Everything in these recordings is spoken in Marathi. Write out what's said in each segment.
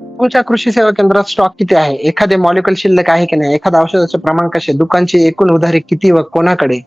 तुमच्या कृषी सेवा केंद्रात स्टॉक किती आहे? एखादे मॉलिक्युल शिल्लक आहे की नाही? एखाद्या औषधाचे प्रमाण कसे दुकानची एकूण उधारी किती व कोणाकडे?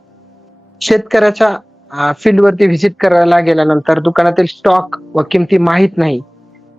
शेतकऱ्याच्या फील्ड वरती व्हिजिट करायला गेल्यानंतर दुकानातील स्टॉक व किमती माहीत नाही.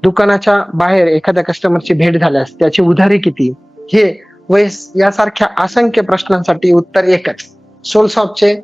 दुकानाच्या बाहेर एखाद्या कस्टमरची भेट झाल्यास त्याची उधारी किती? हे व यासारख्या असंख्य प्रश्नांसाठी उत्तर एकच. सोलसॉफ्टचे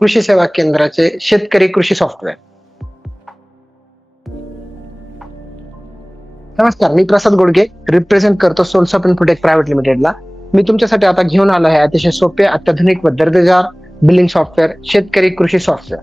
कृषी सेवा केंद्राचे शेतकरी कृषी सॉफ्टवेअर नमस्कार मी प्रसाद गोडगे रिप्रेझेंट करतो सोलसॉफ्ट इन्फोटेक प्रायव्हेट लिमिटेडला मी तुमच्यासाठी आता घेऊन आलो आहे अतिशय सोपे अत्याधुनिक व दर्जेदार बिलिंग सॉफ्टवेअर शेतकरी कृषी सॉफ्टवेअर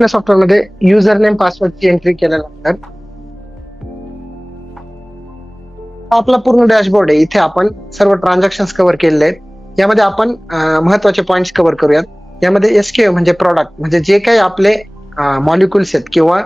या सॉफ्टवेअरमध्ये युजर नेम पासवर्डची एंट्री केल्यानंतर आपला पूर्ण डॅशबोर्ड आहे. इथे आपण सर्व ट्रान्झॅक्शन कव्हर केलेले आहेत. यामध्ये आपण महत्त्वाचे पॉइंट्स कव्हर करूयात. यामध्ये एसक्यू म्हणजे प्रॉडक्ट म्हणजे जे काही आपले मॉलिक्युल्स आहेत किंवा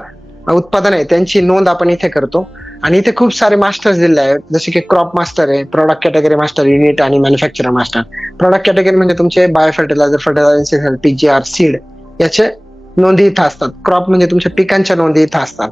उत्पादन आहे त्यांची नोंद आपण इथे करतो. आणि इथे खूप सारे मास्टर्स दिले आहेत जसे की क्रॉप मास्टर आहे प्रॉडक्ट कॅटेगरी मास्टर युनिट आणि मॅन्युफॅक्चर मास्टर प्रॉडक्ट कॅटेगरी म्हणजे तुमचे bio fertiliser fertiliser PGR seed याचे नोंदी इथं असतात. क्रॉप म्हणजे तुमच्या पिकांच्या नोंदी इथं असतात.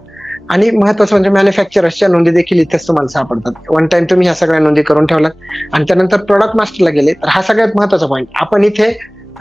आणि महत्वाचं म्हणजे मॅन्युफॅक्चरर्सच्या नोंदी देखील इथेच तुम्हाला सापडतात. वन टाइम तुम्ही ह्या सगळ्या नोंदी करून ठेवलात आणि त्यानंतर प्रॉडक्ट मास्टरला गेले तर हा सगळ्यात महत्त्वाचा पॉईंट आपण इथे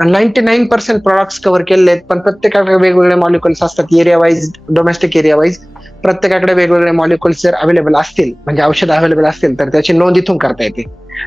ninety nine percent product cover केलेले आहेत. पण प्रत्येकाकडे वेगवेगळे मॉलिक्युल्स असतात area wise domestic area wise प्रत्येकाकडे वेगवेगळे मॉलिक्युल्स जर अवेलेबल असतील म्हणजे औषध अवेलेबल असतील तर त्याची नोंद इथून करता येते.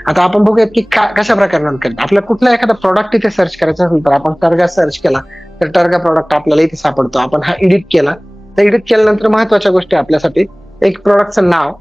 आता आपण बघूयात की का कशा प्रकारे नोंद करतात. आपल्याला कुठला एखादा प्रॉडक्ट इथे सर्च करायचा असेल तर आपण टर्गा सर्च केला तर टर्गा प्रॉडक्ट आपल्याला इथे सापडतो. आपण हा एडिट केला. तर एडिट केल्यानंतर महत्त्वाच्या गोष्टी आपल्यासाठी एक प्रॉडक्टचं नाव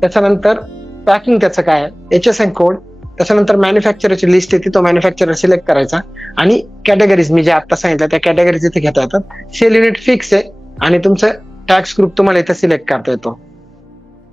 त्याच्यानंतर पॅकिंग त्याचं काय आहे एच एस एन कोड त्याच्यानंतर मॅन्युफॅक्चरची लिस्ट येते तो मॅन्युफॅक्चरर सिलेक्ट करायचा. आणि कॅटेगरीज मी जे आता सांगितलं त्या कॅटेगरीज इथे घेता येतात. सेल युनिट फिक्स आहे आणि तुमचं टॅक्स ग्रुप तुम्हाला इथे सिलेक्ट करता येतो.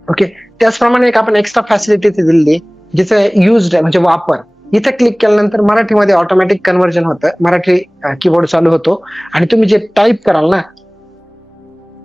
ओके त्याचप्रमाणे एक आपण एक्स्ट्रा फॅसिलिटी इथे दिली जिचं युज म्हणजे वापर. इथे क्लिक केल्यानंतर मराठीमध्ये ऑटोमॅटिक कन्व्हर्जन होतं. मराठी कीबोर्ड चालू होतो. आणि तुम्ही जे टाईप कराल ना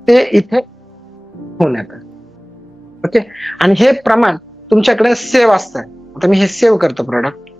ते इथे होऊन येतं. ओके आणि हे प्रमाण तुमच्याकडे सेव्ह असतं. आता मी हे सेव्ह करतो प्रोडक्ट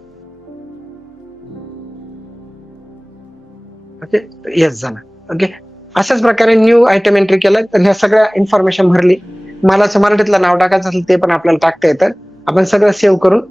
ओके येस झालं. ओके अशाच प्रकारे न्यू आयटम एंट्री केलं तर ह्या सगळ्या इन्फॉर्मेशन भरली. मला मराठीतलं नाव टाकायचं असेल ते पण आपल्याला टाकता येतं. आपण सगळं सेव्ह करून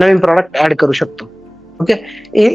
नवीन प्रॉडक्ट ऍड करू शकतो. Okay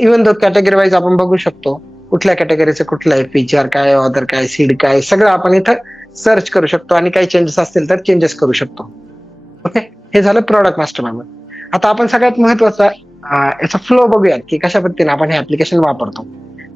even though category wise आपण बघू शकतो कुठल्या कॅटेगरीचं कुठलं आहे फीचर काय ऑदर काय सीड काय सगळं आपण इथं सर्च करू शकतो. आणि काही चेंजेस असतील तर चेंजेस करू शकतो. ओके हे झालं प्रॉडक्ट मास्टर मेमर आता आपण सगळ्यात महत्त्वाचा याचा फ्लो बघूयात की कशा पद्धतीने आपण हे ऍप्लिकेशन वापरतो.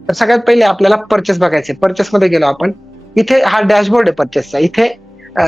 तर सगळ्यात पहिले आपल्याला परचेस बघायचे परचेस मध्ये गेलो आपण. इथे हा डॅशबोर्ड आहे परचेसचा इथे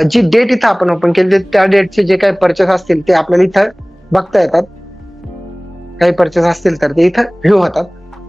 जी डेट इथं आपण ओपन केली त्या डेटचे जे काही परचेस असतील ते आपल्याला इथं बघता येतात. काही परचेस असतील तर ते इथं व्ह्यू होतात.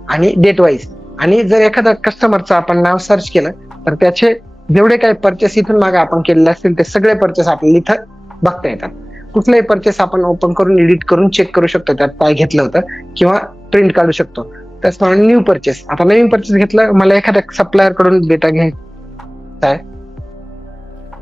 आणि डेट वाईज आणि जर एखादा कस्टमरचं आपण नाव सर्च केलं तर त्याचे जेवढे काही परचेस इथून मागे आपण केलेले असतील ते सगळे परचेस आपल्याला इथं बघता येतात. कुठलाही परचेस आपण ओपन करून एडिट करून चेक करू शकतो. त्यात काय घेतलं होतं किंवा प्रिंट काढू शकतो. त्याचप्रमाणे न्यू परचेस आता नवीन परचेस घेतलं मला एखाद्या सप्लायरकडून डेटा घ्यायचा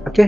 ओके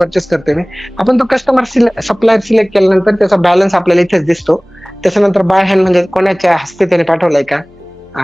परचेस करते मी. आपण तो कस्टमर सप्लायर सिलेक्ट केल्यानंतर त्याचा बॅलन्स आपल्याला इथेच दिसतो. त्याच्यानंतर बाय हँड म्हणजे कोणाच्या हस्ते त्याने पाठवलाय का?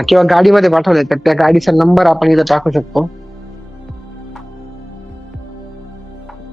किंवा गाडीमध्ये पाठवलाय तर त्या गाडीचा नंबर आपण इथं टाकू शकतो.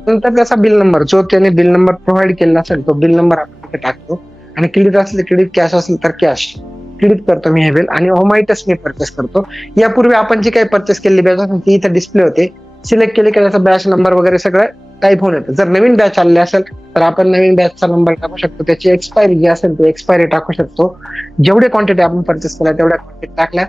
नंतर त्याचा बिल नंबर जो त्याने बिल नंबर प्रोव्हाइड केलेला असेल तो बिल नंबर आपण टाकतो. आणि क्रेडिट असेल क्रेडिट कॅश असेल तर कॅश क्रेडिट करतो मी हे बिल आणि ओमाइटस मी परचेस करतो. यापूर्वी आपण जे काही परचेस केलेली बॅच असेल ती इथे डिस्प्ले होते. सिलेक्ट केले की त्याचा बॅच नंबर वगैरे सगळं? टाईप होऊन येतं. जर नवीन बॅच आले असेल तर आपण नवीन बॅचचा नंबर टाकू शकतो. त्याची एक्सपायरी जी असेल ती एक्सपायरी टाकू शकतो. जेवढे क्वांटिटी आपण परचेस केल्या तेवढ्या क्वांटिटी टाकल्या.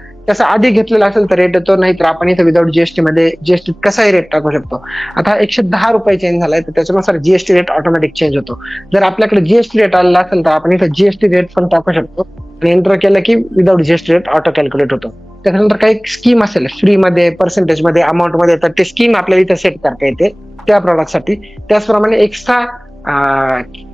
त्याचा आधी घेतलेला असेल तर रेट येतो नाही तर आपण इथे विदाउट जीएसटी मध्ये जीएसटी कसाही रेट टाकू शकतो. आता एकशे दहा रुपये चेंज झालाय तर त्याच्यानुसार जीएसटी रेट ऑटोमॅटिक चेंज होतो. जर आपल्याकडे जीएसटी रेट आलेला असेल तर आपण इथे जीएसटी रेट पण टाकू शकतो. आणि एंटर केलं की without GST rate auto calculate होतो. त्याच्यानंतर काही स्कीम असेल फ्री मध्ये पर्सेंटेजमध्ये अमाऊंटमध्ये तर ते स्कीम आपल्याला इथे सेट करता येते. त्या प्रॉडक्टसाठी त्याचप्रमाणे एक्स्ट्रा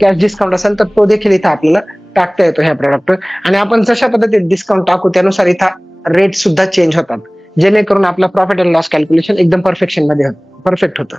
कॅश डिस्काउंट असेल तर तो देखील इथं आपल्याला टाकता येतो ह्या प्रॉडक्ट आणि आपण जशा पद्धतीत डिस्काउंट टाकू त्यानुसार इथं रेट सुद्धा चेंज होतात. जेणेकरून आपला प्रॉफिट अँड लॉस कॅल्क्युलेशन एकदम परफेक्शनमध्ये परफेक्ट होतं.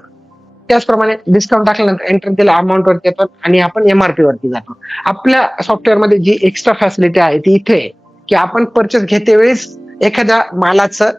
त्याचप्रमाणे डिस्काउंट टाकल्यानंतर एंटर केलं अमाऊंट वरती येतात आणि आपण एमआरपी वरती जातो. आपल्या सॉफ्टवेअरमध्ये जी एक्स्ट्रा फॅसिलिटी आहे ती इथे की आपण परचेस घेते वेळेस एखाद्या मालाचं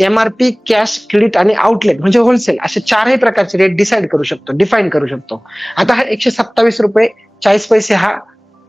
एमआरपी कॅश क्रेडिट आणि आउटलेट म्हणजे होलसेल असे चारही प्रकारचे रेट डिसाईड करू शकतो डिफाईन करू शकतो. आता हा एकशे सत्तावीस रुपये चाळीस पैसे हा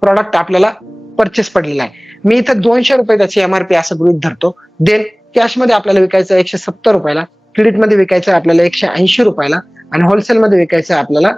प्रॉडक्ट आपल्याला परचेस पडलेला आहे. मी इथं दोनशे रुपये त्याची एमआरपी असं गृहित धरतो. देन कॅशमध्ये आपल्याला विकायचं एकशे सत्तर रुपयाला क्रेडिटमध्ये विकायचं आपल्याला एकशे ऐंशी रुपयाला आणि होलसेलमध्ये विकायचं आपल्याला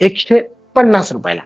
एकशे पन्नास रुपयाला.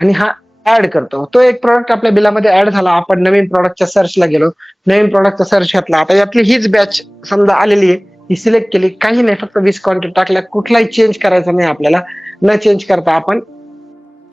आणि हा ऍड करतो. तो एक प्रॉडक्ट आपल्या बिलामध्ये ऍड झाला. आपण नवीन प्रॉडक्टच्या सर्चला गेलो. नवीन प्रॉडक्टचा सर्च घातला. आता यातली हीच बॅच समजा आलेली आहे. ही सिलेक्ट केली. काही नाही. फक्त वीस क्वांटिटी टाकल्या. कुठलाही चेंज करायचा नाही आपल्याला. न चेंज करता आपण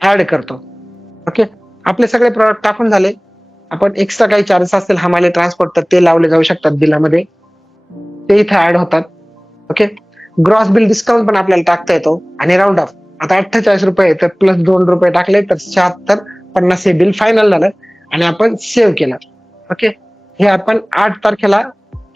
ऍड करतो. ओके आपले सगळे प्रॉडक्ट टाकून झाले. आपण एक्स्ट्रा काही चार्जेस असतील हमाले ट्रान्सपोर्ट तर ते लावले जाऊ शकतात बिलामध्ये. ते इथे ऍड होतात. ओके ग्रॉस बिल डिस्काउंट पण आपल्याला टाकता येतो. आणि राऊंड ऑफ आता अठ्ठेचाळीस रुपये तर प्लस दोन रुपये टाकले तर शहात्तर पन्नास हे बिल फायनल झालं आणि आपण सेव्ह केलं. ओके हे आपण आठ तारखेला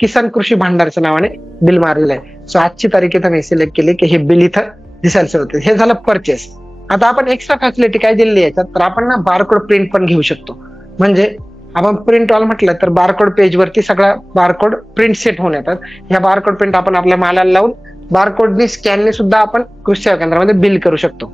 किसान कृषी भांडारच्या नावाने बिल मारलेलं आहे. सो आजची तारीख इथं मी सिलेक्ट केली की हे बिल इथं दिसायला सुरू होते. हे झालं परचेस आता आपण एक्स्ट्रा फॅसिलिटी काय दिलेली आहे याच्यात? तर आपण ना बारकोड प्रिंट पण घेऊ शकतो. म्हणजे आपण प्रिंट ऑल म्हटलं तर बारकोड पेजवरती सगळा बारकोड प्रिंट सेट होऊन येतात. ह्या बारकोड प्रिंट आपण आपल्या मालाला लावून बारकोडनी स्कॅनने सुद्धा आपण कृषी सेवा केंद्रामध्ये बिल करू शकतो.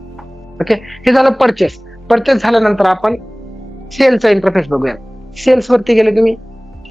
ओके हे झालं परचेस परचेस झाल्यानंतर आपण सेलचा इंटरफेस बघूया. सेल्स वरती गेले तुम्ही.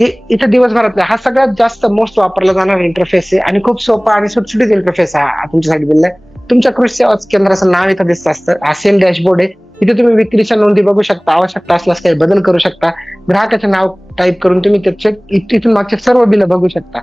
हे इथं दिवसभरातला हा सगळ्यात जास्त मोस्ट वापरला जाणारा इंटरफेस आहे आणि खूप सोपा आणि सुटसुटीत इंटरफेस हा तुमच्यासाठी दिलाय तुमच्या कृषी सेवा केंद्राचं नाव इथं दिसत असतं. हा सेल डॅशबोर्ड आहे. इथे तुम्ही विक्रीच्या नोंदी बघू शकता. आवश्यकता असल्यास काही बदल करू शकता. ग्राहकाचे नाव टाईप करून तुम्ही त्याचे इथून मागचे सर्व बिल बघू शकता.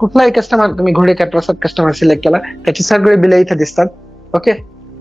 कुठलाही कस्टमर तुम्ही घोडे काय कस्टमर सिलेक्ट केला त्याची सगळे बिल इथे दिसतात. ओके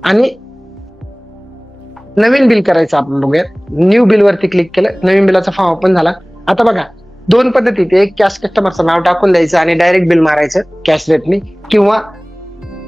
आणि नवीन बिल करायचं आपण बघूया न्यू बिल वरती क्लिक केलं नवीन बिलाचा फॉर्म ओपन झाला. आता बघा दोन पद्धतीत एक कॅश कस्टमरचं नाव टाकून द्यायचं आणि डायरेक्ट बिल मारायचं कॅश रेटनी किंवा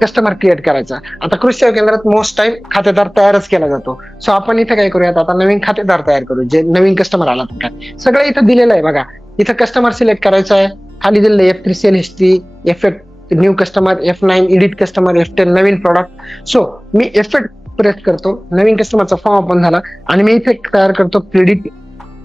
कस्टमर क्रिएट करायचा. आता कृषी सेवा केंद्रात मोस्ट टाइम खातेदार तयारच केला जातो. सो आपण इथे काय करूयात आता नवीन खातेदार तयार करू जे नवीन कस्टमर आला काय सगळं इथं दिलेलं आहे बघा. इथं कस्टमर सिलेक्ट करायचं आहे. खाली दिलेलं F three sale history F eight new customer F nine edit customer F ten नवीन प्रॉडक्ट सो मी एफ प्रेस करतो. नवीन कस्टमरचा फॉर्म ओपन झाला. आणि मी इथे तयार करतो क्रेडिट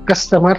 कस्टमर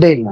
डेल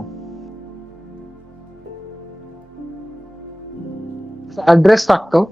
ऍड्रेस टाकतो.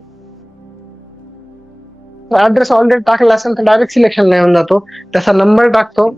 ऍड्रेस ऑलरेडी टाकला असेल तर डायरेक्ट सिलेक्शन येऊन जातो. त्याचा नंबर टाकतो.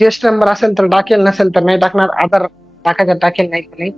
जीएसटी नंबर असेल तर टाकेल नसेल तर नाही टाकणार. आधार टाकायचं टाकेल नाही नाही.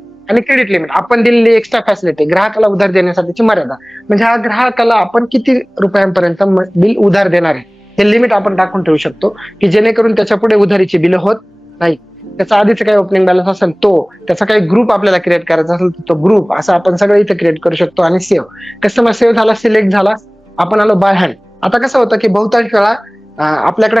आणि क्रेडिट लिमिट आपण दिलेली एक्स्ट्रा फॅसिलिटी ग्राहकाला उधार देण्यासाठीची मर्यादा. म्हणजे हा ग्राहकाला आपण किती रुपयांपर्यंत बिल उधार देणार आहे? हे लिमिट आपण टाकून ठेवू शकतो की जेणेकरून त्याच्या पुढे उधारीची बिल होत नाही. त्याचा आधीच काही ओपनिंग बॅलन्स असेल तो त्याचा काही ग्रुप आपल्याला क्रिएट करायचा असेल तर तो ग्रुप असं आपण सगळं इथे क्रिएट करू शकतो आणि सेव्ह कस्टमर सेव्ह झाला सिलेक्ट झाला आपण आलो बाय हँड आता कसं होतं की बहुतांश वेळा आपल्याकडे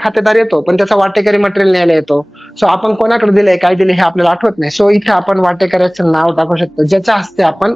खातेदार येतो पण त्याचा वाटेकरी मटेरियल न्यायला येतो. सो आपण कोणाकडे दिलंय काय दिले हे आपल्याला आठवत नाही. सो इथे आपण वाटेकऱ्याचं नाव टाकू शकतो. ज्याच्या हस्ते आपण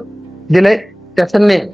दिलंय त्याचं नेम.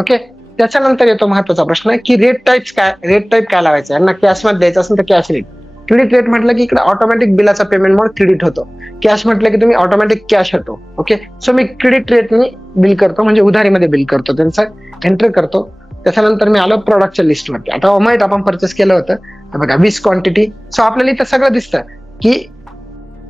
ओके त्याच्यानंतर येतो महत्त्वाचा प्रश्न की रेट टाईप काय रेट टाईप काय लावायचं? यांना कॅशमध्ये द्यायचं असेल तर कॅश रेट क्रेडिट रेट म्हटलं की इकडे ऑटोमॅटिक बिलाचा पेमेंट म्हणून क्रेडिट होतो. कॅश म्हटलं की तुम्ही ऑटोमॅटिक कॅश होतो. ओके सो मी क्रेडिट रेटनी बिल करतो म्हणजे उधारीमध्ये बिल करतो. त्यांचं एंटर करतो. त्याच्यानंतर मी आलो प्रॉडक्टच्या लिस्टवरती आता ओमाईट आपण परचेस केलं होतं. बघा वीस क्वांटिटी सो आपल्याला इथं सगळं दिसतं की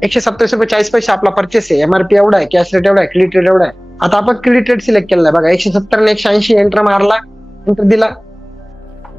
एकशे सत्तावीस रुपये चाळीस पैसे आपला परचेस आहे. एमआरपी एवढा आहे कॅश रेट एवढा आहे क्रेडिट रेट एवढा आहे. आता आपण क्रेडिट रेट सिलेक्ट केलेला आहे बघा एकशे सत्तर आणि एकशे ऐंशी एंटर मारला एंटर दिला.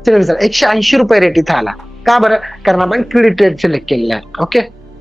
सिलेक्ट झाला. एकशे ऐंशी रुपये रेट इथं आला. का बरं? कारण आपण क्रेडिट रेट सिलेक्ट केलेला आहे. ओके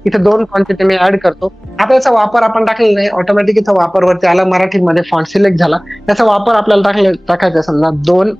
इथे दोन क्वांटिटी मी ऍड करतो. आता याचा वापर आपण टाकलेला नाही ऑटोमॅटिक इथं वापरवरती आला मराठीमध्ये फॉन्ट सिलेक्ट झाला. त्याचा वापर आपल्याला टाकले टाकायचा समजा दोन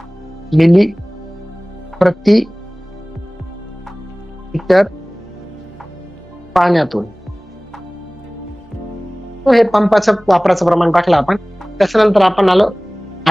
मिली प्रति लिटर पाण्यातून. हे पंपाचं वापराचं प्रमाण टाकलं आपण. त्याच्यानंतर आपण आलो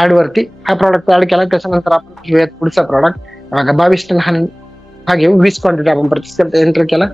ऍड वरती. हा प्रॉडक्ट ऍड केला. त्याच्यानंतर आपण घेऊयात पुढचा प्रॉडक्ट बघा बावीस टन हा घेऊ. वीस क्वांटिटी आपण परचेस एंटर केला.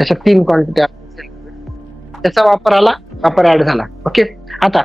त्याच्या तीन क्वांटिटी त्याचा वापर आला वापर ऍड झाला. ओके आता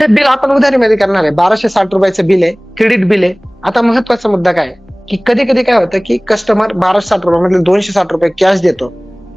हे बिल आपण उधारीमध्ये करणार आहे. बाराशे साठ रुपयाचं बिल आहे क्रेडिट बिल आहे. आता महत्त्वाचा मुद्दा काय की कधी कधी काय होतं की कस्टमर बाराशे साठ रुपयामध्ये दोनशे साठ रुपये कॅश देतो.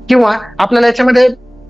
किंवा आपल्याला याच्यामध्ये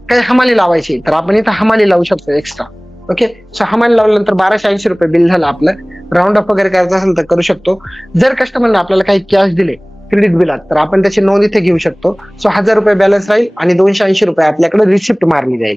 काही हमाली लावायची तर आपण इथं हमाली लावू शकतो एक्स्ट्रा ओके सो हमाली लावल्यानंतर बाराशे ऐंशी रुपये बिल झालं आपलं. राऊंड अप वगैरे करायचं असेल तर करू शकतो. जर कस्टमरने आपल्याला काही कॅश दिले क्रेडिट बिलात तर आपण त्याची नोंद इथे घेऊ शकतो. सो हजार रुपये बॅलन्स राहील आणि दोनशे ऐंशी रुपये आपल्याकडे रिसिप्ट मारली जाईल.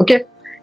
ओके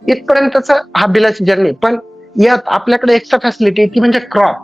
इथपर्यंतच हा बिलाची जर्नी पण यात आपल्याकडे एक्स्ट्रा फॅसिलिटी ती म्हणजे क्रॉप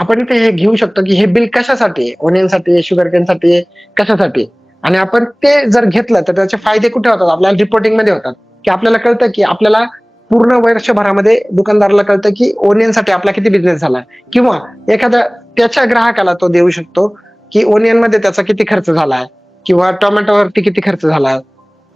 आपण इथे हे घेऊ शकतो की हे बिल कशासाठी आहे? ओनियनसाठी आहे शुगर केनसाठी आहे कशासाठी आणि आपण ते जर घेतलं तर त्याचे फायदे कुठे होतात? आपल्याला रिपोर्टिंगमध्ये होतात. की आपल्याला कळतं की आपल्याला पूर्ण वर्षभरामध्ये दुकानदाराला कळतं की ओनियनसाठी आपला किती बिझनेस झाला. किंवा एखाद्या त्याच्या ग्राहकाला तो देऊ शकतो. की ओनियनमध्ये त्याचा किती खर्च झालाय किंवा टोमॅटोवरती किती खर्च झाला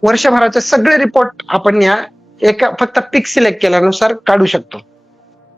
वर्षभराचे सगळे रिपोर्ट आपण या एका फक्त पिक सिलेक्ट केल्यानुसार काढू शकतो.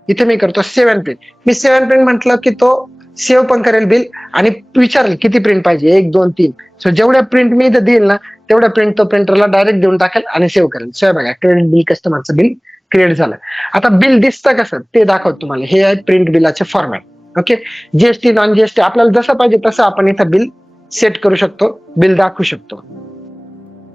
इथे मी करतो सेवन प्रिंट मी सेवन प्रिंट म्हटलं की तो सेव्ह पण करेल बिल आणि विचारेल किती प्रिंट पाहिजे. एक दोन तीन. सो जेवढ्या प्रिंट मी इथं देईल ना तेवढ्या प्रिंट तो प्रिंटरला डायरेक्ट देऊन टाकेल आणि सेव्ह करेल. सो बघा क्रेडिट बिल कस्टमरचं बिल क्रिएट झालं. आता बिल दिसतं कसं? ते दाखवतो तुम्हाला. हे आहे प्रिंट बिलाचे format okay GST non GST आपल्याला जसं पाहिजे तसं आपण इथं बिल सेट करू शकतो बिल दाखवू शकतो.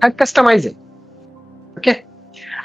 हा कस्टमाइज आहे. ओके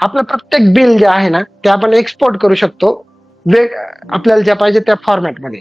आपलं प्रत्येक बिल जे आहे ना ते आपण एक्सपोर्ट करू शकतो. वेग आपल्याला ज्या पाहिजे त्या फॉर्मॅटमध्ये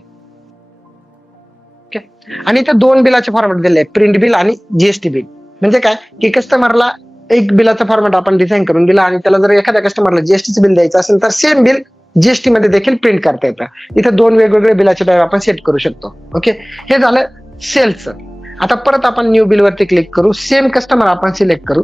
आणि इथे दोन बिलाचे फॉर्मॅट दिले प्रिंट बिल आणि जीएसटी बिल म्हणजे काय? की कस्टमरला एक बिलाचा फॉर्मॅट आपण डिझाईन करून दिला आणि त्याला जर एखाद्या कस्टमरला जीएसटीचं बिल द्यायचं असेल तर सेम बिल जीएसटी मध्ये देखील प्रिंट करता येतं. इथे दोन वेगवेगळे बिलाचे टाईप आपण सेट करू शकतो. ओके हे झालं सेलचं आता परत आपण न्यू बिल वरती क्लिक करू. सेम कस्टमर आपण सिलेक्ट करू.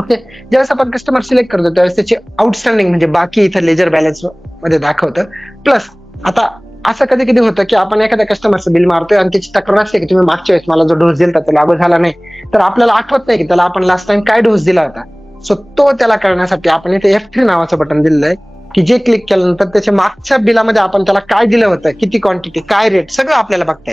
ओके ज्यावेळेस आपण कस्टमर सिलेक्ट करतो त्यावेळेस त्याची आउटस्टँडिंग म्हणजे बाकी इथं लेजर बॅलन्समध्ये दाखवतं. प्लस आता असं कधी कधी होतं की आपण एखाद्या कस्टमरचं बिल मारतोय आणि त्याची तक्रार असते की तुम्ही मागच्या वेळेस मला जो डोस दिला तो लागू झाला नाही. तर आपल्याला आठवत नाही की त्याला आपण लास्ट टाइम काय डोस दिला होता. सो तो त्याला कळण्यासाठी आपण इथे एफ थ्री नावाचं बटन दिलेलं आहे. की जे क्लिक केल्यानंतर त्याच्या मागच्या बिलामध्ये आपण त्याला काय दिलं होतं किती क्वांटिटी काय रेट सगळं आपल्याला बघता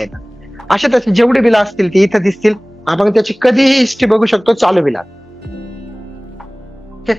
येतं. अशा त्याची जेवढी बिलं असतील ती इथं दिसतील. आपण त्याची कधीही हिस्ट्री बघू शकतो चालू बिलात. ओके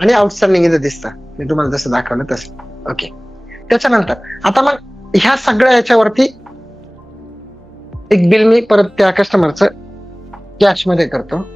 आणि आउटस्टँडिंग इथं दिसतं. मी तुम्हाला जसं दाखवलं तसं. ओके त्याच्यानंतर आता मग ह्या सगळ्या याच्यावरती एक बिल मी परत त्या कस्टमरचं कॅशमध्ये करतो.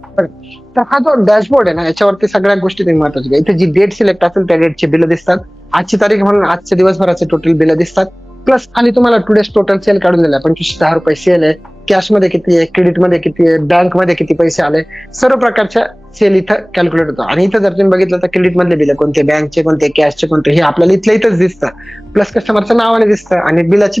तर हा जो डॅशबोर्ड आहे ना याच्यावरती सगळ्या गोष्टी तुम्ही महत्त्वाच्या इथे जी डेट सिलेक्ट असेल त्या डेटची बिल दिसतात. आजची तारीख म्हणून आजच्या दिवसभराचे टोटल बिल दिसतात. प्लस आणि तुम्हाला टुडेस टोटल सेल काढून दिला पंचवीस दहा रुपये सेल आहे. कॅशमध्ये किती आहे क्रेडिटमध्ये किती आहे बँकमध्ये किती पैसे आले सर्व प्रकारच्या सेल इथं कॅल्क्युलेट होतो. आणि इथं जर तुम्ही बघितलं तर क्रेडिट मधले बिल कोणते बँकचे कोणते कॅशचे कोणते हे आपल्याला इथलं इथंच दिसतं. प्लस कस्टमरचं नावाने दिसतं. आणि बिलाची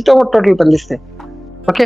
तो टोटल पण दिसते. ओके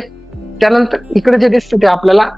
त्यानंतर इकडे जे दिसतं ते आपल्याला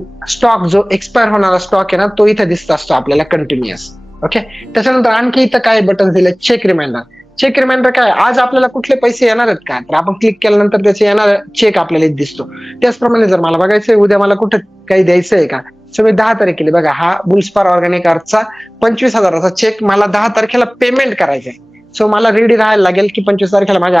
स्टॉक जो एक्सपायर होणारा स्टॉक आहे ना तो इथं दिसत असतो आपल्याला कंटिन्युअस ओके त्याच्यानंतर आणखी इथं काय बटन दिले? चेक रिमाइंडर चेक रिमाइंडर काय? आज आपल्याला कुठले पैसे येणार आहेत का? तर आपण क्लिक केल्यानंतर त्याचे येणार चेक आपल्याला दिसतो. त्याचप्रमाणे जर मला बघायचंय उद्या मला कुठं काही द्यायचं आहे का? सो मी दहा तारखेला बघा हा बुल्सपार ऑर्गॅनिक आर्टचा पंचवीस हजाराचा चेक मला दहा तारखेला पेमेंट करायचा आहे सो मला रेडी राहायला लागेल की पंचवीस तारखेला माझ्या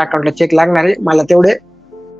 अकाउंटला चेक लागणार आहे. मला तेवढे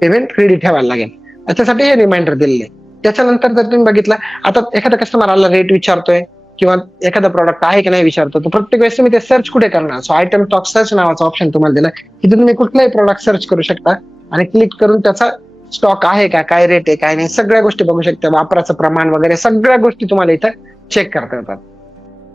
पेमेंट रेडी ठेवायला लागेल. त्याच्यासाठी हे रिमाइंडर दिलेले. त्याच्यानंतर जर तुम्ही बघितलं आता एखादा कस्टमर आला रेट विचारतोय किंवा एखादा प्रॉडक्ट आहे की नाही विचारतो तर प्रत्येक वेळेस तुम्ही ते सर्च कुठे करणार? सो आयटम टॉक सर्च नावाचा ऑप्शन तुम्हाला दिला. तिथे तुम्ही कुठलाही प्रॉडक्ट सर्च करू शकता आणि क्लिक करून त्याचा स्टॉक आहे का काय रेट आहे काय नाही सगळ्या गोष्टी बघू शकता. वापराचं प्रमाण वगैरे सगळ्या गोष्टी तुम्हाला इथं चेक करता येतात.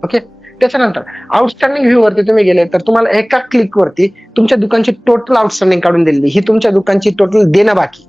ओके त्याच्यानंतर आउटस्टँडिंग व्ह्यू वरती तुम्ही गेले तर तुम्हाला एका क्लिक वरती तुमच्या दुकानची टोटल आउटस्टँडिंग काढून दिलेली. ही तुमच्या दुकानची टोटल देणं बाकी.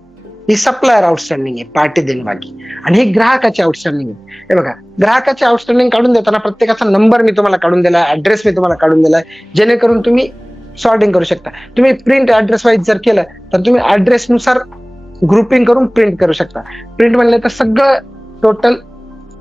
ही सप्लायर आउटस्टँडिंग आहे पार्टी देणे बाकी आणि ही ग्राहकाची आउटस्टँडिंग आहे. हे बघा ग्राहकाची आउटस्टँडिंग काढून देताना प्रत्येकाचा नंबर मी तुम्हाला काढून दिला ऍड्रेस मी तुम्हाला काढून दिलाय जेणेकरून तुम्ही सॉर्टिंग करू शकता. तुम्ही प्रिंट ऍड्रेस वाईज जर केलं तर तुम्ही ऍड्रेसनुसार ग्रुपिंग करून प्रिंट करू शकता. प्रिंट म्हणले तर सगळं टोटल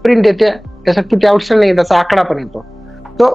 प्रिंट येते त्यासाठी किती आउटस्टँडिंग त्याचा आकडा पण येतो. तो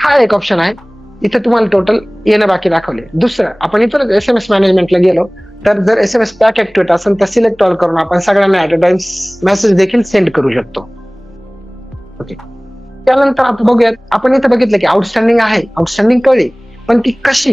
हा एक ऑप्शन आहे. इथे तुम्हाला टोटल येणं बाकी दाखवले दुसरं आपण इथं एस एम एस मॅनेजमेंटला गेलो. तर जर S M S pack activate असेल तर सिलेक्ट ऑल करून आपण सगळ्यांना ऍट अ टाइम मेसेज देखील सेंड करू शकतो. ओके त्यानंतर आपण बघूयात आपण इथं बघितलं की आउटस्टँडिंग आहे आउटस्टँडिंग कळली पण ती कशी?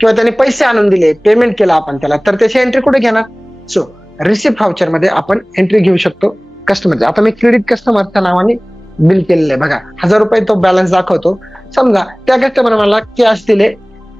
किंवा त्याने पैसे आणून दिले पेमेंट केला आपण त्याला तर त्याची एंट्री कुठे घेणार? सो रिसिप्ट व्हाउचरमध्ये आपण एंट्री घेऊ शकतो कस्टमरचे आता मी क्रेडिट कस्टमरच्या नावाने बिल केलेलं आहे. बघा हजार रुपये तो बॅलन्स दाखवतो. समजा त्या कस्टमर मला कॅश दिले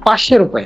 पाचशे रुपये.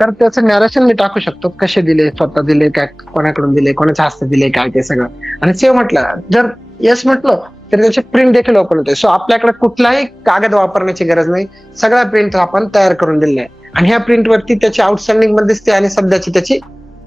तर त्याचं नॅरेशन मी टाकू शकतो. कसे दिले स्वतः दिले काय कोणाकडून दिले कोणाच्या हस्ते दिले काय ते सगळं. आणि सेव्ह म्हटलं जर येस म्हटलं तर त्याची प्रिंट देखील ओपन होते. सो आपल्याकडे कुठलाही कागद वापरण्याची गरज नाही. सगळा प्रिंट आपण तयार करून दिलेला आहे. आणि ह्या प्रिंट वरती त्याची आउटस्टँडिंग पण दिसते आणि सध्याची त्याची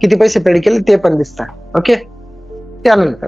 किती पैसे पेड केले ते पण दिसतात. ओके त्यानंतर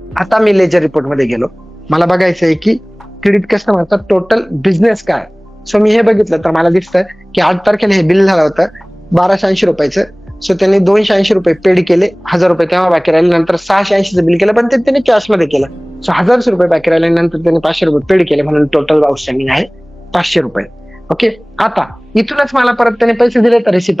आता मी लेजर रिपोर्टमध्ये गेलो. मला बघायचं आहे की क्रेडिट कस्टमरचा टोटल बिझनेस काय? सो मी हे बघितलं तर मला दिसतंय की आठ तारखेला हे बिल झालं होतं. बाराशे ऐंशी रुपयाचं. सो त्यांनी दोनशे ऐंशी रुपये पेड केले. हजार रुपये तेव्हा बाकी राहिले? नंतर सहाशे ऐंशीचं बिल केलं. पण ते त्यांनी कॅशमध्ये केलं. सो हजारशे रुपये बाकी राहिले. नंतर त्यांनी पाचशे रुपये पेड केले म्हणून टोटल आउटस्टँडिंग आहे. पाचशे रुपये. ओके आता इथूनच मला परत त्याने पैसे दिले तर रिसिप्ट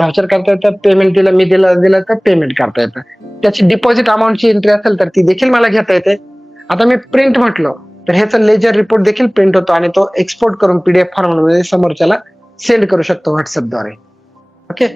व्हाउचर करता येतं. पेमेंट दिलं मी दिलं दिलं तर पेमेंट करता येतं. त्याची डिपॉझिट अमाऊंटची एंट्री असेल तर ती देखील मला घेता येते. आता मी प्रिंट म्हटलं तर ह्याचा लेजर रिपोर्ट देखील प्रिंट होतो आणि तो एक्सपोर्ट करून पीडीएफ फॉर्म समोरच्याला सेंड करू शकतो व्हॉट्सअपद्वारे ओके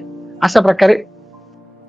अशा प्रकारे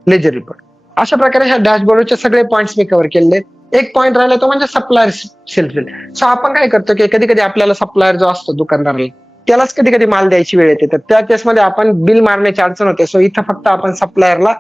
लेजर रिपोर्ट अशा प्रकारे ह्या डॅशबोर्डचे सगळे पॉइंट्स मी कव्हर केले एक पॉईंट राहिला तो म्हणजे सप्लायर सेल्फ बिल सो आपण काय करतो की कधी कधी आपल्याला सप्लायर जो असतो दुकानदाराला त्यालाच कधी कधी माल द्यायची वेळ येते. तर त्या केसमध्ये आपण बिल मारण्याची अडचण होते. सो इथं फक्त आपण सप्लायरला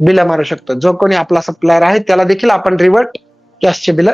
बिल मारू शकतो. जो कोणी आपला सप्लायर आहे त्याला देखील आपण रिव्हर्ट कॅशचे बिल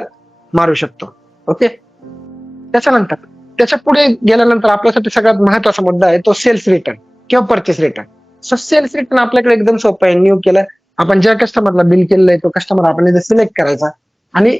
मारू शकतो. ओके त्याच्यानंतर त्याच्या पुढे गेल्यानंतर आपल्यासाठी सगळ्यात महत्त्वाचा मुद्दा आहे तो सेल्स रिटर्न किंवा purchase return so sales return आपल्याकडे एकदम सोपं आहे. न्यू केलं आपण ज्या कस्टमरला बिल केलेलं आहे तो कस्टमर आपण इथे सिलेक्ट करायचा आणि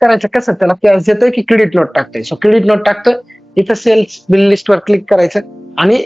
करायचं कसं? त्याला कॅश देतोय की क्रेडिट नोट टाकतोय. सो क्रेडिट नोट टाकतोय इथं सेल्स बिल लिस्टवर क्लिक करायचं आणि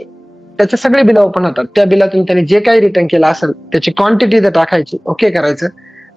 त्याचे सगळे बिल ओपन होतात. त्या बिलातून त्यांनी जे काही रिटर्न केलं असेल त्याची क्वांटिटी इथं टाकायची. ओके करायचं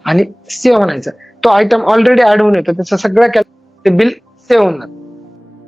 आणि सेव्ह म्हणायचं. तो आयटम ऑलरेडी ऍड होऊन येतो. त्याचं सगळं ते बिल सेव्ह होणार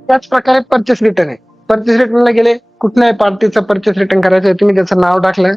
त्याच प्रकारे परचेस रिटर्न आहे. परचेस रिटर्नला गेले कुठल्याही पार्टीचं परचेस रिटर्न करायचं तुम्ही त्याचं नाव टाकलं.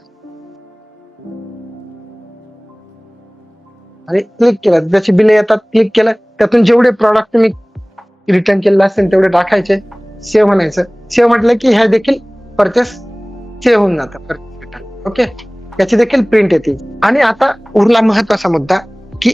आणि क्लिक केलं. जशी बिले येतात क्लिक केलं. त्यातून जेवढे प्रॉडक्ट तुम्ही रिटर्न केलेला असेल तेवढे टाकायचे. सेव्ह म्हणायचं. सेव्ह म्हटलं की ह्या देखील परचेस सेव्ह होऊन जातं परचेस रिटर्न ओके याची देखील प्रिंट येते. आणि आता उरला महत्त्वाचा मुद्दा की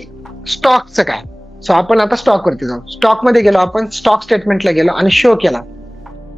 स्टॉकचं काय? सो आपण आता स्टॉक वरती जाऊ. स्टॉकमध्ये गेलो आपण स्टॉक स्टेटमेंटला गेलो आणि शो केला.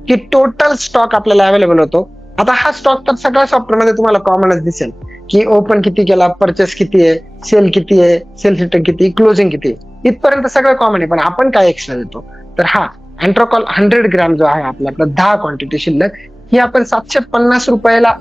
की टोटल स्टॉक आपल्याला अवेलेबल होतो. आता हा स्टॉक तर सगळ्या सॉफ्टवेअरमध्ये तुम्हाला कॉमनच दिसेल. की ओपन किती केला परचेस किती आहे सेल किती आहे सेल रिटर्न किती क्लोजिंग किती आहे. इथपर्यंत सगळं कॉमन आहे पण आपण काय एक्स्ट्रा देतो? तर हा अँट्रोकॉल हंड्रेड ग्रॅम जो आहे आपला आपला दहा क्वांटिटी शिल्लक ही आपण सातशे पन्नास रुपयाला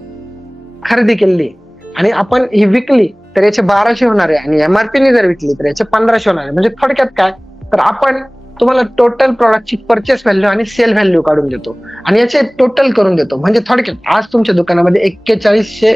खरेदी केलेली आणि आपण ही विकली तर याचे बाराशे होणार आहे. आणि एमआरपी ने जर विकली तर याचे पंधराशे होणार आहे. म्हणजे थोडक्यात काय? तर आपण तुम्हाला टोटल प्रॉडक्टची परचेस व्हॅल्यू आणि सेल व्हॅल्यू काढून देतो. आणि याचे टोटल करून देतो. म्हणजे थोडक्यात आज तुमच्या दुकानामध्ये एक्केचाळीसशे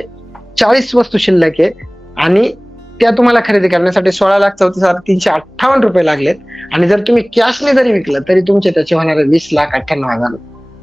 चाळीस वस्तू शिल्लक आहे. आणि त्या तुम्हाला खरेदी करण्यासाठी सोळा लाख चौतीस हजार तीनशे अठ्ठावन्न रुपये लागलेत. आणि जर तुम्ही कॅशने जरी विकलं तरी तुमचे त्याचे होणारे वीस लाख अठ्ठ्याण्णव हजार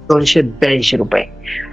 दोनशे ब्याऐंशी रुपये.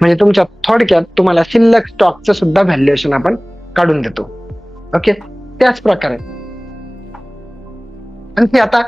म्हणजे तुमच्या थोडक्यात तुम्हाला शिल्लक स्टॉकचं सुद्धा व्हॅल्युएशन आपण काढून देतो. ओके? त्याच प्रकारे आणखी आता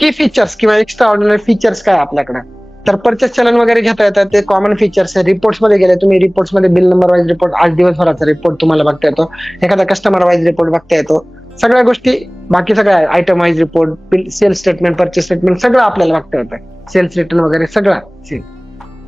की फीचर्स किंवा एक्स्ट्रा ऑर्डिनरी फीचर्स काय आपल्याकडे? तर परचेस चलन वगैरे घेता येतात ते कॉमन फीचर्स आहे. रिपोर्ट्समध्ये गेले तुम्ही रिपोर्ट्समध्ये बिल नंबर वाईज रिपोर्ट आज दिवसभराचा रिपोर्ट तुम्हाला बघता येतो. एखादा कस्टमर वाईज रिपोर्ट बघता येतो. सगळ्या गोष्टी बाकी सगळ्या item wise report bill sales statement purchase statement सगळं आपल्याला बघता येतं. सेल्स रिटर्न वगैरे सगळं.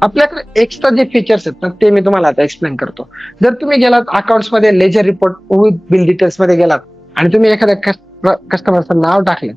आपल्याकडे एक्स्ट्रा जे फीचर्स आहेत ना ते मी तुम्हाला आता एक्सप्लेन करतो. जर तुम्ही गेलात अकाउंट्समध्ये लेजर रिपोर्ट विथ बिल डिटेल्समध्ये गेलात आणि तुम्ही एखाद्या कस्टमरचं नाव टाकलं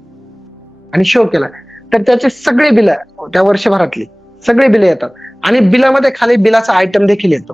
आणि शो केला तर त्याचे सगळे बिल त्या वर्षभरातली सगळे बिल येतात. आणि बिलामध्ये खाली बिलाचा आयटम देखील येतो.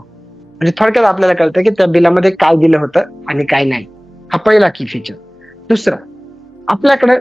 म्हणजे थोडक्यात आपल्याला कळतं की त्या बिलामध्ये काय दिलं होतं आणि काय नाही. हा पहिला की फीचर दुसरा आपल्याकडे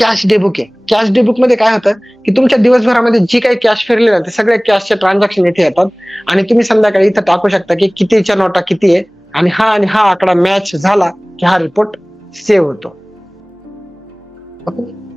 कॅश डेबुक आहे. कॅश डेबुकमध्ये काय होतं की तुमच्या दिवसभरामध्ये जी काही कॅश फिरले ना ते सगळ्या कॅशचे ट्रान्झॅक्शन इथे येतात. आणि तुम्ही संध्याकाळी इथं टाकू शकता की कितीच्या नोटा किती आहे आणि हा आणि हा आकडा मॅच झाला की हा रिपोर्ट सेव्ह होतो.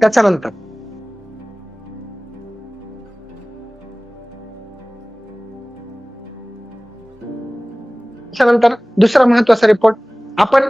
त्याच्यानंतर. त्याच्यानंतर दुसरा महत्त्वाचा रिपोर्ट आपण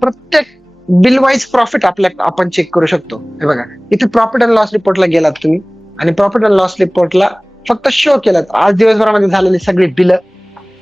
प्रत्येक बिल वाईज प्रॉफिट आपल्या आपण चेक करू शकतो. हे बघा इथे प्रॉफिट अँड लॉस रिपोर्टला गेलात तुम्ही आणि प्रॉफिट अँड लॉस रिपोर्टला फक्त शो केलात. आज दिवसभरामध्ये झालेली सगळी बिल.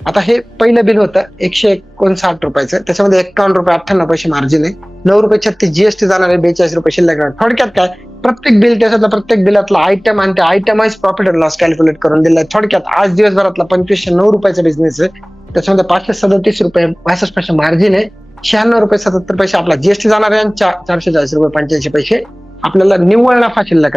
आता हे पहिलं बिल होतं एकशे एकोणसाठ रुपयाचं. त्याच्यामध्ये एकावन्न रुपये अठ्ठ्याण्णव पैसे मार्जिन आहे. नऊ रुपये छत्तीस जीएसटी जाणार आहे बेचाळीस रुपये शिल्लक थोडक्यात काय? प्रत्येक बिल त्याच्यातला प्रत्येक बिलातला आयटम आणि त्या itemise profit and loss calculate करून दिलाय थोडक्यात आज दिवसभरातला पंचवीसशे नऊ रुपयाचा बिझनेस आहे. त्याच्यामध्ये पाचशे सदतीस रुपये बासष्ट पैसे मार्जिन आहे. शहाण्णव रुपये सत्तर पैसे आपला जीएसटी जाणार आहे चारशे चाळीस रुपये पंच्याऐंशी पैसे आपल्याला निव्वळ नफा शिल्लक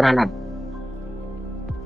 राहणार.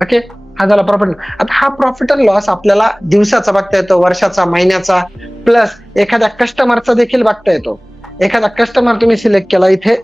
ओके हा झाला प्रॉफिट आता हा प्रॉफिट अँड लॉस आपल्याला दिवसाचा बघता येतो वर्षाचा महिन्याचा प्लस एखाद्या कस्टमरचा देखील बघता येतो. एखादा कस्टमर तुम्ही सिलेक्ट केला इथे.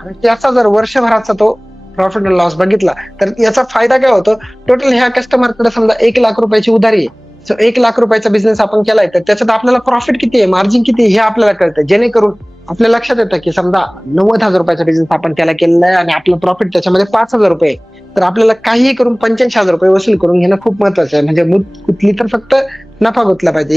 आणि त्याचा जर वर्षभराचा तो प्रॉफिट अँड लॉस बघितला तर याचा फायदा काय होतो? टोटल ह्या कस्टमरकडे समजा एक लाख रुपयाची उधारी आहे. सो एक लाख रुपयाचा बिझनेस आपण केलाय तर त्याच्यात आपल्याला प्रॉफिट किती आहे? मार्जिन किती आहे हे आपल्याला कळतं. जेणेकरून आपल्या लक्षात येतं की समजा नव्वद हजार रुपयाचा बिझनेस आपण त्याला केलेला आहे आणि आपलं प्रॉफिट त्याच्यामध्ये पाच हजार रुपये तर आपल्याला काहीही करून पंच्याऐंशी हजार रुपये वसूल करून घेणं खूप महत्वाचं आहे. म्हणजे मुत कुठली तर फक्त नफा गुतला पाहिजे.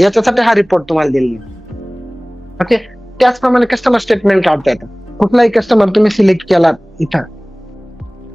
याच्यासाठी हा रिपोर्ट तुम्हाला दिलेला ओके त्याचप्रमाणे कस्टमर स्टेटमेंट काढता येतं. कुठलाही कस्टमर तुम्ही सिलेक्ट केला इथं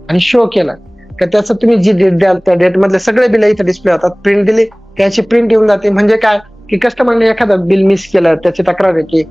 आणि शो केला तर त्याचं तुम्ही जी डेट द्याल त्या डेट मधले सगळे बिल इथे डिस्प्ले होतात. प्रिंट दिली त्याची प्रिंट येऊन जाते. म्हणजे काय? की कस्टमरने एखादं बिल मिस केलं त्याची तक्रार आहे की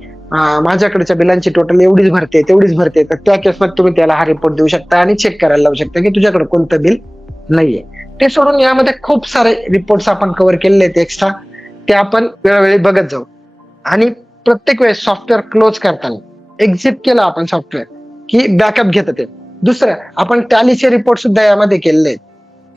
माझ्याकडच्या बिलांची टोटल एवढीच भरते तेवढीच भरते. तर त्या केसमध्ये तुम्ही त्याला हा रिपोर्ट देऊ शकता आणि चेक करायला लावू शकता की तुझ्याकडे कोणतं बिल नाहीये. ते सोडून यामध्ये खूप सारे रिपोर्ट्स आपण कव्हर केलेले आहेत एक्स्ट्रा ते आपण वेळोवेळी बघत जाऊ. आणि प्रत्येक वेळेस सॉफ्टवेअर क्लोज करताना एक्झिट केलं आपण सॉफ्टवेअर की बॅकअप घेत ते दुसरं आपण टॅलीचे रिपोर्ट सुद्धा यामध्ये केलेले आहेत.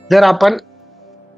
जर आपण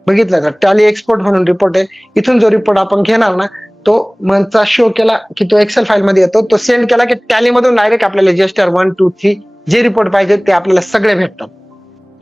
बघितलं तर टॅली एक्सपोर्ट म्हणून रिपोर्ट आहे. इथून जो रिपोर्ट आपण घेणार ना तो मनचा शो केला की तो एक्सेल फाईल मध्ये येतो. तो सेंड केला की टॅली मधून डायरेक्ट आपल्याला जेस्टर वन टू थ्री जे रिपोर्ट पाहिजे ते आपल्याला सगळे भेटतात.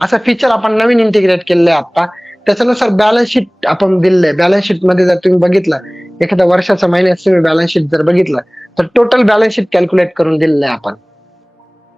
असं फीचर आपण नवीन इंटिग्रेट केलेलं आहे आता. त्याच्यानुसार बॅलन्स शीट आपण दिलेलं बॅलन्स शीटमध्ये जर तुम्ही बघितलं एखाद्या वर्षाचा महिन्यात तुम्ही बॅलन्स शीट जर बघितलं तर टोटल बॅलन्स शीट कॅल्क्युलेट करून दिलेलं आहे आपण.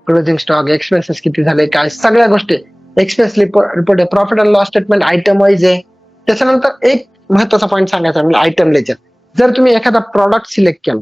क्लोजिंग स्टॉक एक्सपेन्सेस किती झाले काय सगळ्या गोष्टी. एक्सप्रेस रिपोर्ट आहे profit and loss statement item wise आहे. त्याच्यानंतर एक महत्त्वाचा पॉईंट सांगायचा म्हणजे आयटम लेजर जर तुम्ही एखादा प्रॉडक्ट सिलेक्ट केला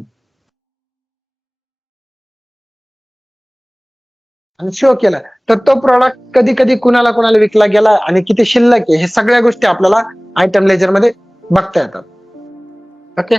आणि शो केला तर तो प्रॉडक्ट कधी कधी कुणाला कुणाला विकला गेला आणि किती शिल्लक आहे हे सगळ्या गोष्टी आपल्याला आयटम लेजरमध्ये बघता येतात. ओके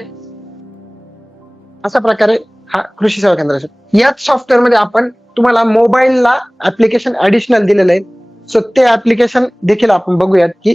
अशा प्रकारे हा कृषी सेवा केंद्र याच सॉफ्टवेअरमध्ये आपण तुम्हाला मोबाईलला ऍप्लिकेशन ऍडिशनल दिलेलं आहे. सो ते ऍप्लिकेशन देखील आपण बघूयात की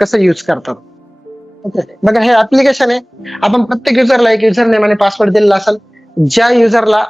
कसं यूज करतात. ओके बघा हे ऍप्लिकेशन आहे. आपण प्रत्येक युजरला एक युजर नेम आणि पासवर्ड दिलेला असेल. ज्या युजरला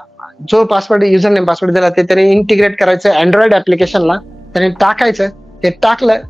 जो पासवर्ड युजर नेम पासवर्ड दिला ते त्याने इंटिग्रेट करायचं अँड्रॉइड ऍप्लिकेशनला त्याने टाकायचं. ते टाकलं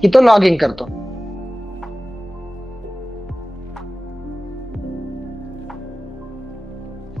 की तो लॉग इन करतो.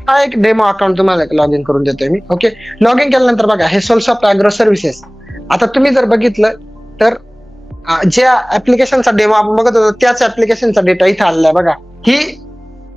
हा एक डेमो अकाउंट तुम्हाला लॉग इन करून देतोय मी. ओके लॉग इन केल्यानंतर बघा हे सोलसॉफ्ट अॅग्रो सर्व्हिसेस आता तुम्ही जर बघितलं तर अं, ज्या ऍप्लिकेशनचा डेमो आपण बघत होतो त्याच ऍप्लिकेशनचा डेटा इथं आलेला बघा. ही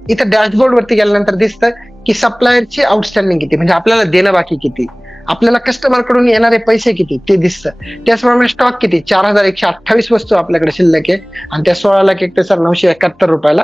इथं डॅशबोर्ड वरती गेल्यानंतर दिसतं की सप्लायरची आउटस्टँडिंग किती म्हणजे आपल्याला देणं बाकी किती. आपल्याला कस्टमरकडून येणारे पैसे किती ते दिसतं. त्याचप्रमाणे स्टॉक किती चार हजार एकशे अठ्ठावीस वस्तू आपल्याकडे शिल्लक आहे. आणि त्या सोळा लाख एक सर नऊशे एकाहत्तर रुपयाला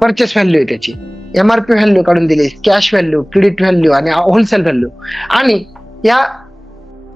परचेस व्हॅल्यू आहे त्याची. एमआरपी व्हॅल्यू काढून दिली कॅश व्हॅल्यू क्रेडिट व्हॅल्यू आणि होलसेल व्हॅल्यू आणि या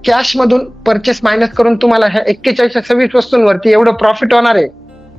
कॅश मधून परचेस मायनस करून तुम्हाला ह्या एक्केचाळीस सव्वीस वस्तूंवरती एवढं प्रॉफिट होणार आहे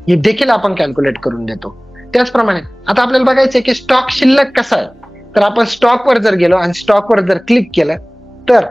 हे देखील आपण कॅल्क्युलेट करून देतो. त्याचप्रमाणे आता आपल्याला बघायचं की स्टॉक शिल्लक कसा आहे? तर आपण स्टॉकवर जर गेलो आणि स्टॉकवर जर क्लिक केलं तर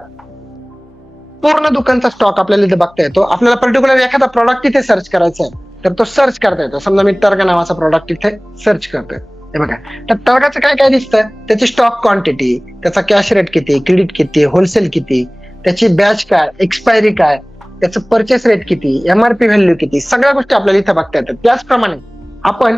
पूर्ण दुकानचा स्टॉक आपल्याला इथे बघता येतो. आपल्याला पर्टिक्युलर एखादा प्रॉडक्ट इथे सर्च करायचा आहे तर तो सर्च करता येतो. समजा मी टर्ग नावाचा प्रॉडक्ट इथे सर्च करतोय. हे बघा. तर टर्गाचं काय काय दिसतं? त्याची स्टॉक क्वांटिटी त्याचा कॅश रेट किती क्रेडिट किती होलसेल किती त्याची बॅच काय एक्सपायरी काय त्याचं परचेस रेट किती एमआरपी व्हॅल्यू किती सगळ्या गोष्टी आपल्याला इथं बघता येतात. त्याचप्रमाणे आपण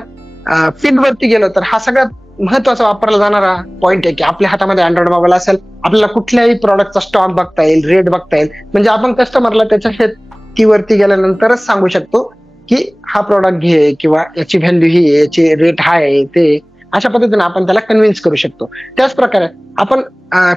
फील्ड वरती गेलो तर हा सगळ्यात महत्त्वाचा वापरला जाणारा पॉईंट आहे की आपल्या हातामध्ये अँड्रॉइड मोबाईल असेल आपल्याला कुठल्याही प्रॉडक्टचा स्टॉक बघता येईल रेट बघता येईल. म्हणजे आपण कस्टमरला त्याच्या शेतीवरती गेल्यानंतरच सांगू शकतो की हा प्रॉडक्ट घे किंवा याची व्हॅल्यू ही आहे याची रेट हाय आहे ते अशा पद्धतीने आपण त्याला कन्व्हिन्स करू शकतो. त्याच प्रकारे आपण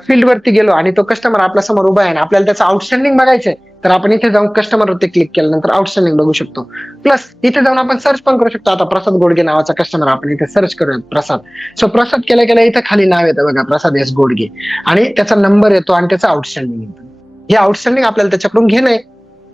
फील्ड वरती गेलो आणि तो कस्टमर आपल्यासमोर उभा आहे आणि आपल्याला त्याचं आउटस्टँडिंग बघायचंय तर आपण इथे जाऊन कस्टमर वरती क्लिक केल्यानंतर आउटस्टँडिंग बघू शकतो. प्लस इथे जाऊन आपण सर्च पण करू शकतो. आता प्रसाद गोडगे नावाचा कस्टमर आपण इथे सर्च करूया प्रसाद. सो प्रसाद केल्या केल्या इथे खाली नाव येतं बघा प्रसाद एस गोडगे. आणि त्याचा नंबर येतो आणि त्याचं आउटस्टँडिंग येतं. हे आउटस्टँडिंग आपल्याला त्याच्याकडून घेणं आहे.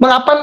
मग आपण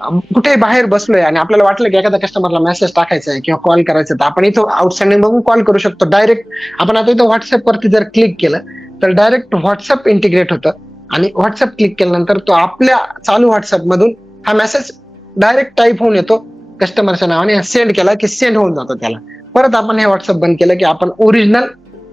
कुठे कुठेही बाहेर बसलोय आणि आपल्याला वाटलं की एखाद्या कस्टमरला मेसेज टाकायचा आहे किंवा कॉल करायचा आहे तर आपण इथं आउटस्टँडिंग बघून कॉल करू शकतो. डायरेक्ट आपण आता इथं व्हॉट्सअप वरती जर क्लिक केलं तर डायरेक्ट व्हॉट्सअप इंटिग्रेट होतं. आणि व्हॉट्सअप क्लिक केल्यानंतर तो आपल्या चालू व्हॉट्सअप मधून हा मेसेज डायरेक्ट टाईप होऊन येतो कस्टमरच्या नावाने सेंड केला की सेंड होऊन जातो त्याला. परत आपण हे व्हॉट्सअप बंद केलं की आपण ओरिजिनल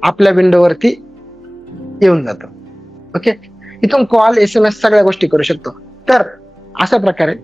आपल्या विंडोवरती येऊन जातो. ओके इथून कॉल एस एम एस सगळ्या गोष्टी करू शकतो. तर अशा प्रकारे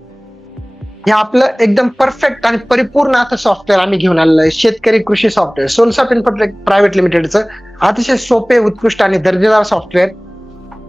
हे आपलं एकदम परफेक्ट आणि परिपूर्ण आता सॉफ्टवेअर आम्ही घेऊन आलेलं आहे शेतकरी कृषी सॉफ्टवेअर सोलसाप इन्फोटेक प्रायव्हेट लिमिटेडचं अतिशय सोपे उत्कृष्ट आणि दर्जेदार सॉफ्टवेअर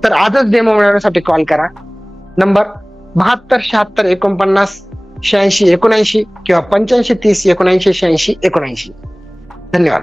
तर आजच डेमो मिळवण्यासाठी कॉल करा. नंबर बहात्तर शहात्तर एकोणपन्नास शहाऐंशी एकोणऐंशी किंवा पंच्याऐंशी तीस एकोणऐंशी शहाऐंशी एकोणऐंशी. धन्यवाद.